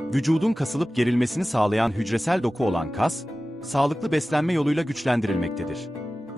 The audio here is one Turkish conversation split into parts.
Vücudun kasılıp gerilmesini sağlayan hücresel doku olan kas, sağlıklı beslenme yoluyla güçlendirilmektedir.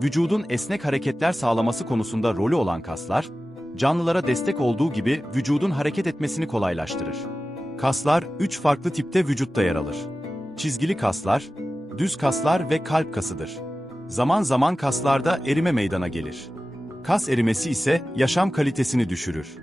Vücudun esnek hareketler sağlaması konusunda rolü olan kaslar, canlılara destek olduğu gibi vücudun hareket etmesini kolaylaştırır. Kaslar üç farklı tipte vücutta yer alır. Çizgili kaslar, düz kaslar ve kalp kasıdır. Zaman zaman kaslarda erime meydana gelir. Kas erimesi ise yaşam kalitesini düşürür.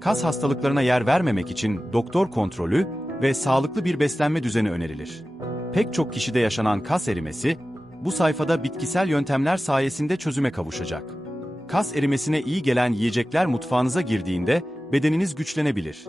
Kas hastalıklarına yer vermemek için doktor kontrolü ve sağlıklı bir beslenme düzeni önerilir. Pek çok kişide yaşanan kas erimesi, bu sayfada bitkisel yöntemler sayesinde çözüme kavuşacak. Kas erimesine iyi gelen yiyecekler mutfağınıza girdiğinde bedeniniz güçlenebilir.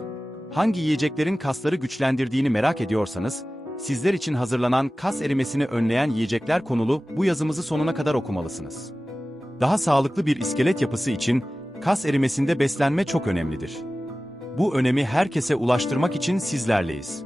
Hangi yiyeceklerin kasları güçlendirdiğini merak ediyorsanız, sizler için hazırlanan kas erimesini önleyen yiyecekler konulu bu yazımızı sonuna kadar okumalısınız. Daha sağlıklı bir iskelet yapısı için kas erimesinde beslenme çok önemlidir. Bu önemi herkese ulaştırmak için sizlerleyiz.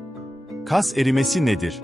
Kas erimesi nedir?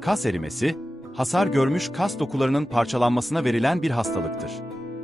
Kas erimesi, hasar görmüş kas dokularının parçalanmasına verilen bir hastalıktır.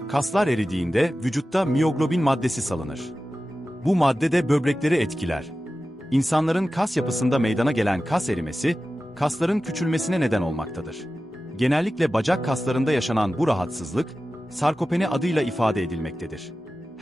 Kaslar eridiğinde vücutta miyoglobin maddesi salınır. Bu madde de böbrekleri etkiler. İnsanların kas yapısında meydana gelen kas erimesi, kasların küçülmesine neden olmaktadır. Genellikle bacak kaslarında yaşanan bu rahatsızlık, sarkopeni adıyla ifade edilmektedir.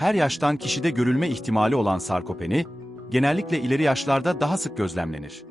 Her yaştan kişide görülme ihtimali olan sarkopeni, genellikle ileri yaşlarda daha sık gözlemlenir.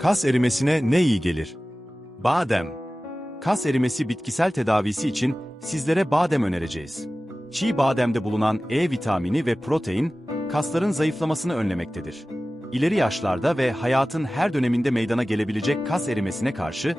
Kas erimesine ne iyi gelir? Badem. Kas erimesi bitkisel tedavisi için sizlere badem önereceğiz. Çiğ bademde bulunan E vitamini ve protein, kasların zayıflamasını önlemektedir. İleri yaşlarda ve hayatın her döneminde meydana gelebilecek kas erimesine karşı,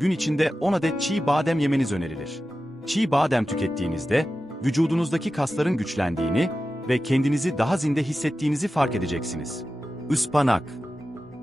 gün içinde 10 adet çiğ badem yemeniz önerilir. Çiğ badem tükettiğinizde, vücudunuzdaki kasların güçlendiğini ve kendinizi daha zinde hissettiğinizi fark edeceksiniz. Ispanak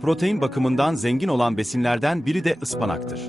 Protein bakımından zengin olan besinlerden biri de ıspanaktır.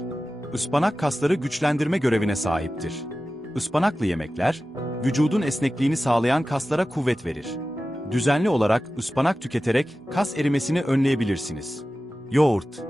Ispanak kasları güçlendirme görevine sahiptir. Ispanaklı yemekler, vücudun esnekliğini sağlayan kaslara kuvvet verir. Düzenli olarak ıspanak tüketerek kas erimesini önleyebilirsiniz. Yoğurt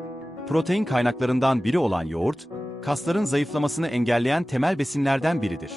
Protein kaynaklarından biri olan yoğurt, kasların zayıflamasını engelleyen temel besinlerden biridir.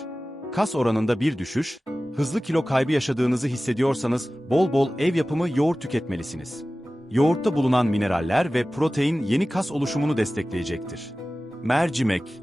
Kas oranında bir düşüş, hızlı kilo kaybı yaşadığınızı hissediyorsanız bol bol ev yapımı yoğurt tüketmelisiniz. Yoğurtta bulunan mineraller ve protein yeni kas oluşumunu destekleyecektir. Mercimek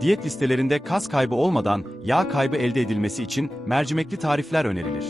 Diyet listelerinde kas kaybı olmadan yağ kaybı elde edilmesi için mercimekli tarifler önerilir.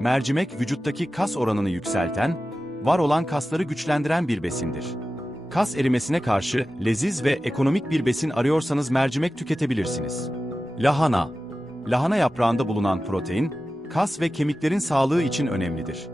Mercimek vücuttaki kas oranını yükselten, var olan kasları güçlendiren bir besindir. Kas erimesine karşı leziz ve ekonomik bir besin arıyorsanız mercimek tüketebilirsiniz. Lahana Lahana yaprağında bulunan protein, kas ve kemiklerin sağlığı için önemlidir.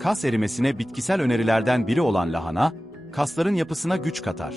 Kas erimesine bitkisel önerilerden biri olan lahana, kasların yapısına güç katar.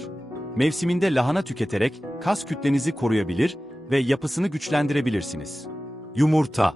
Mevsiminde lahana tüketerek kas kütlenizi koruyabilir ve yapısını güçlendirebilirsiniz. Yumurta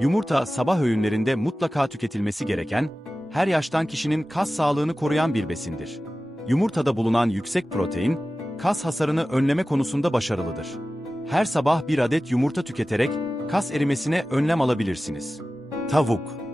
Yumurta sabah öğünlerinde mutlaka tüketilmesi gereken, her yaştan kişinin kas sağlığını koruyan bir besindir. Yumurtada bulunan yüksek protein, kas hasarını önleme konusunda başarılıdır. Her sabah bir adet yumurta tüketerek kas erimesine önlem alabilirsiniz. Tavuk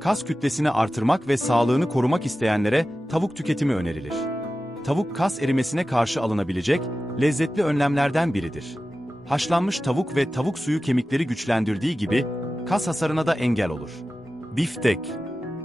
Kas kütlesini artırmak ve sağlığını korumak isteyenlere tavuk tüketimi önerilir. Tavuk kas erimesine karşı alınabilecek lezzetli önlemlerden biridir. Haşlanmış tavuk ve tavuk suyu kemikleri güçlendirdiği gibi kas hasarına da engel olur. Biftek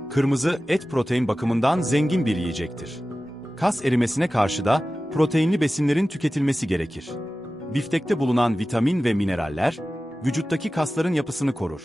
Kırmızı et protein bakımından zengin bir yiyecektir. Kas erimesine karşı da proteinli besinlerin tüketilmesi gerekir. Biftekte bulunan vitamin ve mineraller, vücuttaki kasların yapısını korur.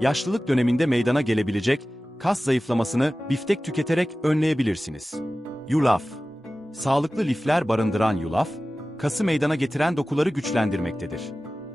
Yaşlılık döneminde meydana gelebilecek kas zayıflamasını biftek tüketerek önleyebilirsiniz. Yulaf Sağlıklı lifler barındıran yulaf, kası meydana getiren dokuları güçlendirmektedir.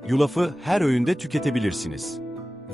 Yulafı her öğünde tüketebilirsiniz.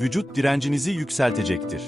Vücut direncinizi yükseltecektir.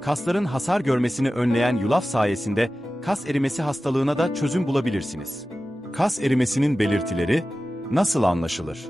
Kasların hasar görmesini önleyen yulaf sayesinde kas erimesi hastalığına da çözüm bulabilirsiniz. Kas erimesinin belirtileri nasıl anlaşılır?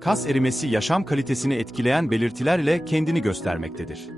Kas erimesi yaşam kalitesini etkileyen belirtiler ile kendini göstermektedir.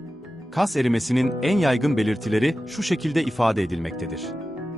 Kas erimesinin en yaygın belirtileri şu şekilde ifade edilmektedir.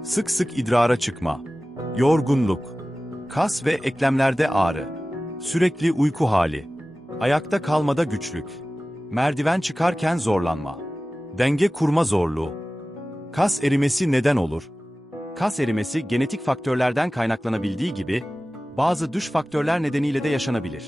Sık sık idrara çıkma, yorgunluk, kas ve eklemlerde ağrı, sürekli uyku hali, ayakta kalmada güçlük, merdiven çıkarken zorlanma, denge kurma zorluğu. Kas erimesi neden olur? Kas erimesi genetik faktörlerden kaynaklanabildiği gibi, bazı dış faktörler nedeniyle de yaşanabilir.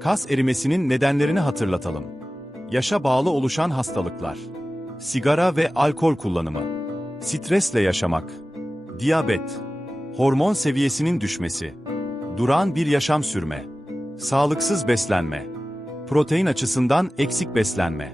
Kas erimesinin nedenlerini hatırlatalım. Yaşa bağlı oluşan hastalıklar, sigara ve alkol kullanımı, stresle yaşamak, Diyabet, hormon seviyesinin düşmesi, durağan bir yaşam sürme, sağlıksız beslenme, protein açısından eksik beslenme,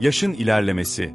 yaşın ilerlemesi,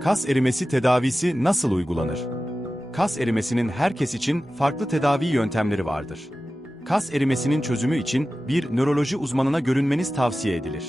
kas erimesi tedavisi nasıl uygulanır? Kas erimesinin herkes için farklı tedavi yöntemleri vardır. Kas erimesinin çözümü için bir nöroloji uzmanına görünmeniz tavsiye edilir.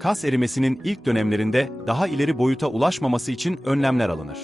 Kas erimesinin ilk dönemlerinde daha ileri boyuta ulaşmaması için önlemler alınır.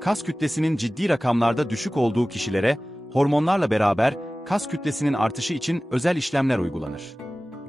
Kas kütlesinin ciddi rakamlarda düşük olduğu kişilere hormonlarla beraber kas kütlesinin artışı için özel işlemler uygulanır.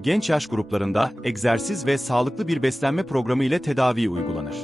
Genç yaş gruplarında egzersiz ve sağlıklı bir beslenme programı ile tedavi uygulanır.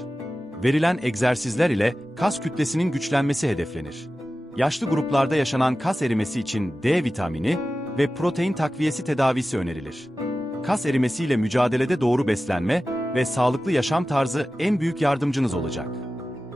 Verilen egzersizler ile kas kütlesinin güçlenmesi hedeflenir. Yaşlı gruplarda yaşanan kas erimesi için D vitamini ve protein takviyesi tedavisi önerilir. Kas erimesiyle mücadelede doğru beslenme ve sağlıklı yaşam tarzı en büyük yardımcınız olacak.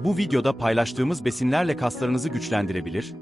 Bu videoda paylaştığımız besinlerle kaslarınızı güçlendirebilir,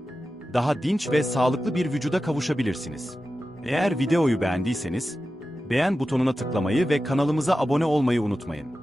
daha dinç ve sağlıklı bir vücuda kavuşabilirsiniz. Eğer videoyu beğendiyseniz, beğen butonuna tıklamayı ve kanalımıza abone olmayı unutmayın.